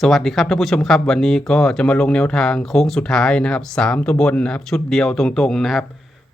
สวัสดีครับท่านผู้ชมครับ วันนี้ก็จะมาลงแนวทางโค้งสุดท้ายนะครับสามตัวบนนะครับ ชุดเดียวตรงๆนะครับ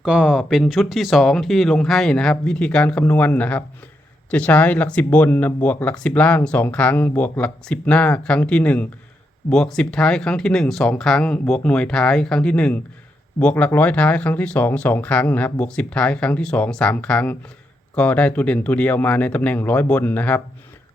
ก็เป็นชุดที่ 2 ที่ลงให้นะครับ วิธีการคำนวณนะครับ จะใช้หลักสิบบนบวกหลักสิบล่าง 2 ครั้ง บวกหลักสิบหน้าครั้งที่ 1 บวก 10 ท้ายครั้งที่ 1 2 ครั้ง บวกหน่วยท้ายครั้งที่ 1 บวกหลักร้อยท้ายครั้งที่ 2 2 ครั้งนะครับ บวก 10 ท้ายครั้งที่ 2 3 ครั้ง ก็ได้ตัวเด่นตัวเดียวมาในตำแหน่งร้อยบนนะครับ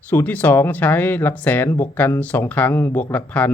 สูตรที่ 2 ใช้หลักแสนบวกกัน 2 ครั้ง บวกหลักพัน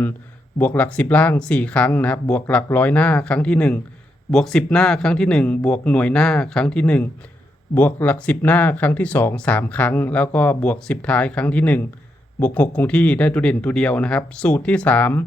บวกหลัก 10 ล่าง 4 ครั้งนะครับ บวกหลักร้อยหน้าครั้งที่ 1 บวก 10 หน้าครั้งที่ 1 บวกหน่วยหน้าครั้งที่ 1 บวกหลัก 10 หน้าครั้งที่ 2 3 ครั้ง แล้วก็บวก 10 ท้ายครั้งที่ 1 บวก 6 คงที่ได้ตัวเด่นตัวเดียวนะครับ สูตรที่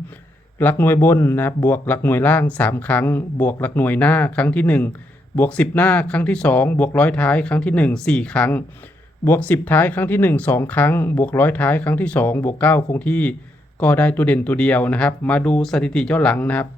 3 หลักหน่วยบนนะครับบวกหลักหน่วยล่าง 3 ครั้ง บวกหลักหน่วยหน้าครั้งที่ 1 บวก 10 หน้าครั้งที่ 2 บวกร้อยท้ายครั้งที่ 1 4 ครั้ง บวก 10 ท้ายครั้งที่ 1 2 ครั้ง บวกร้อยท้ายครั้งที่ 2 บวก 9 คงที่ก็ได้ตัวเด่นตัวเดียวนะครับ มาดูสถิติย้อนหลังนะครับ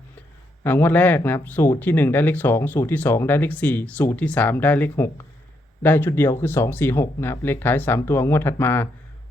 งวดแรกนะครับ สูตรที่ 1 ได้เลข 2 สูตรที่ 2 ได้เลข 4 สูตรที่ 3 ได้เลข 6 ได้ชุดเดียวคือ 2 4 6 นะครับ เลขท้าย 3 ตัวงวดถัดมา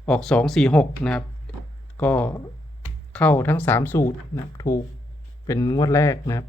ออก 2 4 6 นะครับ ก็เข้าทั้ง 3 สูตรนะครับถูกเป็นงวดแรกนะครับ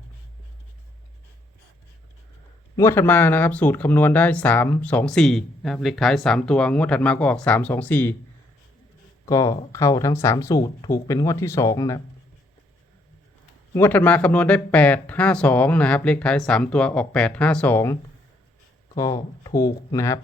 งวดถัดมานะครับ สูตรคำนวณได้ 3 2 4นะครับเลขท้าย 3 ตัวงวดถัดมาก็ออก 3 2 4 ก็เข้าทั้ง 3 สูตรถูกเป็นงวดที่2นะครับงวดถัดมาคำนวณได้ 8 5 2นะครับเลขท้าย 3 ตัวออก 8 5 2 ก็ถูกนะครับ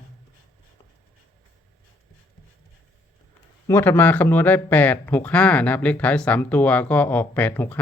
งวดถัดมาคำนวณได้ 8 6 5 นะครับ เลขท้าย 3 ตัวก็ออก 8 6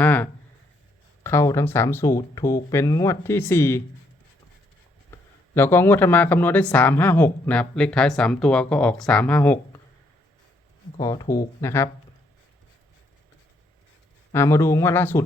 5 เข้าทั้ง 3 สูตรถูกเป็นงวดที่4 แล้วก็งวดถัดมาคำนวณได้ 3 5 6 นะครับ เลขท้าย 3 ตัวก็ออก 3 5 6 ก็ถูกนะครับามาดูงวดล่าสุด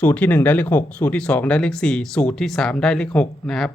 สูตรที่ 1 ได้เลข 6 สูตรที่ 2 ได้เลข 4 สูตรที่ 3 ได้เลข 6 นะครับ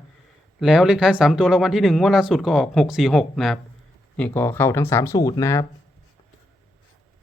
แล้วเลขท้าย 3 ตัวรางวัลที่ 1 งวดล่าสุดก็ออก 6 4 6 นะครับ นี่ก็เข้าทั้ง 3 สูตรนะครับ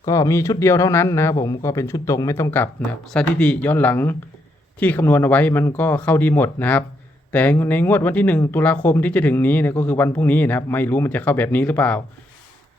ก็มีชุดเดียวเท่านั้นนะครับผมก็เป็นชุดตรงไม่ต้องกลับนะครับสถิติย้อนหลังที่คำนวณเอาไว้มันก็เข้าดีหมดนะครับ แต่ในงวดวันที่ 1 ตุลาคมที่จะถึงนี้เนี่ยก็คือวันพรุ่งนี้นะครับ ไม่รู้มันจะเข้าแบบนี้หรือเปล่า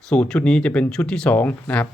สูตรชุดนี้จะเป็นชุดที่2นะครับ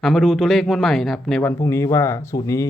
เอามาดูตัวเลขงวดใหม่นะครับ ในวันพรุ่งนี้ว่าสูตรนี้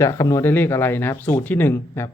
จะคำนวณได้เลขอะไรนะครับ สูตรที่1นะครับ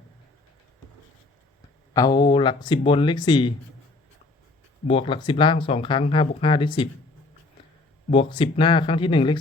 เอาหลัก 10 บนเลข 4 บวกหลัก 10 ล่าง 2 ครั้ง5บวก5ได้ 10 บวก 10 หน้าครั้งที่ 1 เลข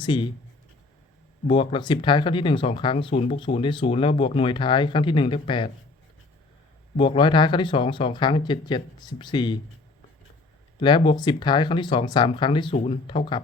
4 บวกหลัก 10 ท้ายครั้งที่ 1 2 ครั้ง0บวก0ได้ 0 แล้วบวกหน่วยท้ายครั้งที่ 1 เลข 8 บวกร้อยท้ายครั้งที่2 2ครั้ง7 7 14และบวก10ท้ายครั้งที่2 3ครั้งได้0เท่ากับ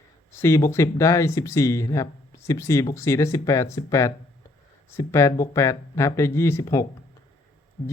4บวก10ได้14นะครับ14บวก4ได้18 18 18บวก8นะครับได้26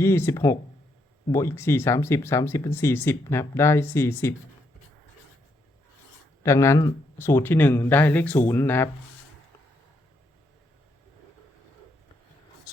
26บวกอีก4 30 30เป็น40นะครับได้40ดังนั้นสูตรที่1ได้เลข0นะครับ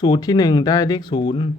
สูตรที่ 1 ได้เลข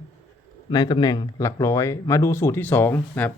0ในตำแหน่งหลักร้อย มาดูสูตรที่2นะครับ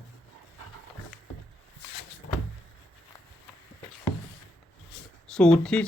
สูตรที่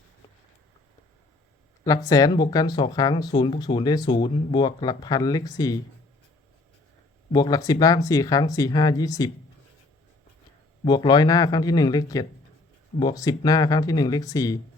2 หลักแสนบวกกัน 2 ครั้ง0บวก0ได้ 0 บวกหลักพันเลข4บวกหลัก 10 ล่าง 4 ครั้ง 4 5 20 บวกร้อยหน้าครั้งที่ 1 เลข 7 บวก 10 หน้าครั้งที่ 1 เลข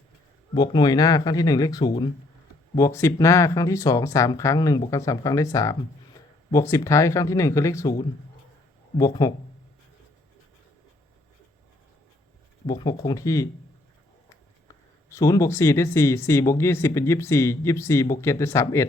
4 บวกหน่วยหน้าครั้งที่ 1 เลข 0 บวก 10 หน้าครั้งที่ 2 3 ครั้ง 1 บวกกัน 3 ครั้งได้ 3 บวก 10 ท้ายครั้งที่ 1 คือเลข 0 บวก 6 บวก 6 คงที่ 0 บวก 4 ได้ 4 4 บวก 20 เป็น 24 24 บวก 7 ได้ 31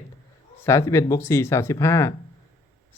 31 บวก 4 35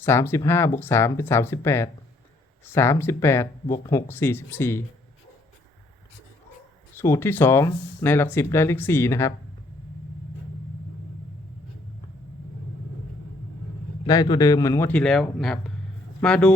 35 บวก 3 เป็น 38 38 บวก 6 44 สูตรที่ 2 ในหลัก 10 ได้เลข 4 นะครับ ได้ตัวเดิมเหมือนงวดที่แล้วนะครับ มาดู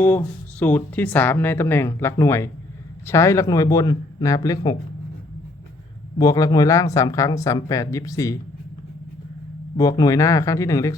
สูตรที่ 3 ในตำแหน่งหลักหน่วย ใช้หลักหน่วยบนนะครับเลข6บวกหลักหน่วยล่าง 3 ครั้ง 38 24 บวกหน่วยหน้าครั้งที่ 1 เลข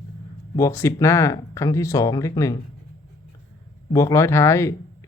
0 บวก 10 หน้าครั้งที่ 2 เลข 1 บวกร้อยท้าย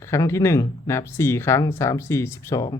ครั้งที่1นะครับ4ครั้ง 3 4 12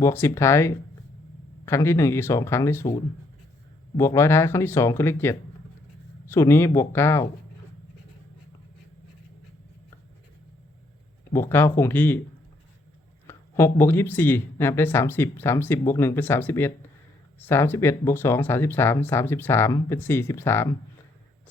บวก 10 ท้ายครั้งที่ 1 อีก 2 ครั้งได้0บวกร้อยท้ายครั้งที่ 2 คือเลข 7 สูตรนี้บวก 9 บวก 9 คงที่ 6 บวก 24 นะครับ ได้ 30 30 บวก 1 เป็น 31 31 บวก 2 33 33 เป็น 43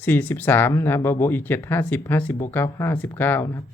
43 นะครับวกอีก 7 50 50 บวก 9 59 นะครับ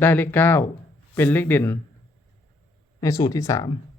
ได้เลข 9 เป็นเลขเด่น ในสูตรที่ 3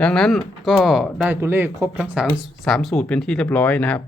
ดังนั้นก็ได้ตัวเลขครบทั้งสามสามสูตรเป็นที่เรียบร้อยนะครับ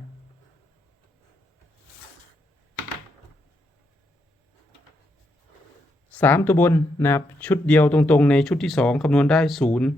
สามตัวบนนะครับชุดเดียวตรงๆ ในชุดที่สองคำนวณได้ศูนย์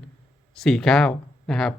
สี่เก้านะครับ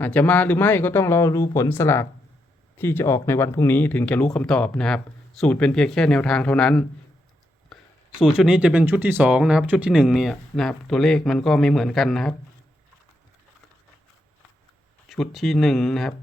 อาจจะมาหรือไม่ก็ต้องรอดูผลสลากที่จะออกในวันพรุ่งนี้ถึงจะรู้คำตอบนะครับ สูตรเป็นเพียงแค่แนวทางเท่านั้น สูตรชุดนี้จะเป็นชุดที่สองนะครับชุดที่หนึ่งเนี่ยนะครับตัวเลขมันก็ไม่เหมือนกันนะครับ ชุดที่หนึ่งนะครับ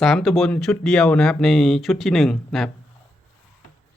สามตัวบนชุดเดียวนะครับในชุดที่หนึ่งนะครับ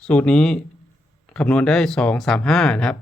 สูตรนี้คำนวณได้สองสามห้านะครับ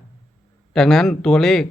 ดังนั้นตัวเลข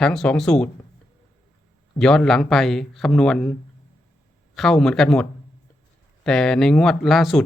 ทั้งสองสูตร ย้อนหลังไปคำนวณเข้าเหมือนกันหมด แต่ในงวดล่าสุด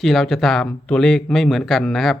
ที่เราจะตามตัวเลขไม่เหมือนกันนะครับ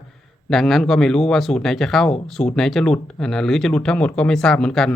ดังนั้นก็ไม่รู้ว่าสูตรไหนจะเข้า สูตรไหนจะหลุดนะหรือจะหลุดทั้งหมดก็ไม่ทราบเหมือนกัน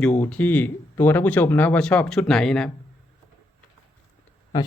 อยู่ที่ตัวท่านผู้ชมนะว่าชอบชุดไหนนะ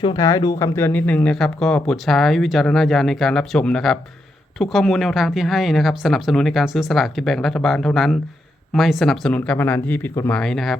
ช่วงท้ายดูคำเตือนนิดนึงนะครับก็โปรดใช้วิจารณญาณในการรับชมนะครับ ทุกข้อมูลแนวทางที่ให้นะครับ สนับสนุนในการซื้อสลากกินแบ่งรัฐบาลเท่านั้น ไม่สนับสนุนการพนันที่ผิดกฎหมายนะครับ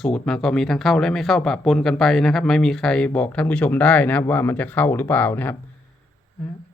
สูตรมันก็มีทั้งเข้าและไม่เข้าปะปนกันไปนะครับ ไม่มีใครบอกท่านผู้ชมได้นะครับ ว่ามันจะเข้าหรือเปล่านะครับ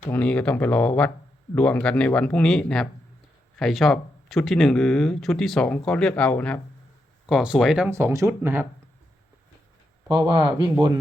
ตรงนี้ก็ต้องไปรอวัด ดวงกันในวันพรุ่งนี้นะครับ ใครชอบชุดที่หนึ่งหรือชุดที่สองก็เลือกเอานะครับ ก็สวยทั้งสองชุดนะครับ เพราะว่าวิ่งบน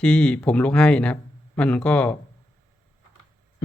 ที่ผมลงให้นะครับ มันก็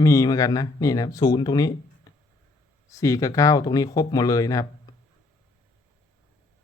มีเหมือนกันนะนี่นะครับศูนย์ตรงนี้สี่กับเก้าตรงนี้ครบหมดเลยนะครับ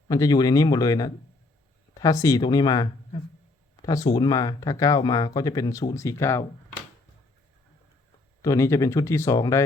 มันจะอยู่ในนี้หมดเลยนะ ถ้าสี่ตรงนี้มา ถ้าศูนย์มา ถ้าเก้ามาก็จะเป็นศูนย์สี่เก้า ตัวนี้จะเป็นชุดที่สองได้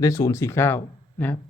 ได้ศูนย์สี่เก้านะครับ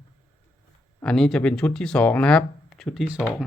อันนี้จะเป็นชุดที่สองนะครับ ชุดที่สอง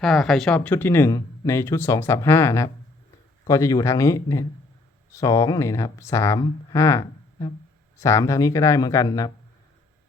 ถ้าใครชอบชุดที่หนึ่งในชุดสองสามห้านะครับ ก็จะอยู่ทางนี้เนี่ยสองนี่นะครับสามห้านะครับสามทางนี้ก็ได้เหมือนกันนะครับ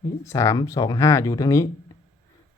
นี่สามสองห้าอยู่ทางนี้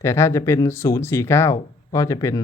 แต่ถ้าจะเป็นศูนย์สี่เก้าก็จะเป็น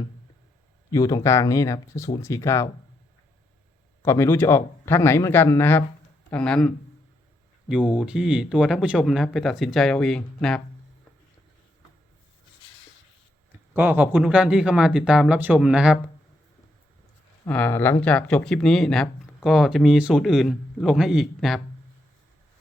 อยู่ตรงกลางนี้นะครับจะศูนย์สี่เก้าก็ไม่รู้จะออกทางไหนเหมือนกันนะครับ ดังนั้นอยู่ที่ตัวท่านผู้ชมนะครับ ไปตัดสินใจเอาเองนะครับ ก็ขอบคุณทุกท่านที่เข้ามาติดตามรับชมนะครับหลังจากจบคลิปนี้นะครับ ก็จะมีสูตรอื่นลงให้อีกนะครับ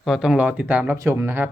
ก็ต้องรอติดตามรับชมนะครับ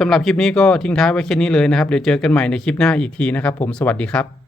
สำหรับคลิปนี้ก็ทิ้งท้ายไว้แค่นี้เลยนะครับ เดี๋ยวเจอกันใหม่ในคลิปหน้าอีกทีนะครับ ผมสวัสดีครับ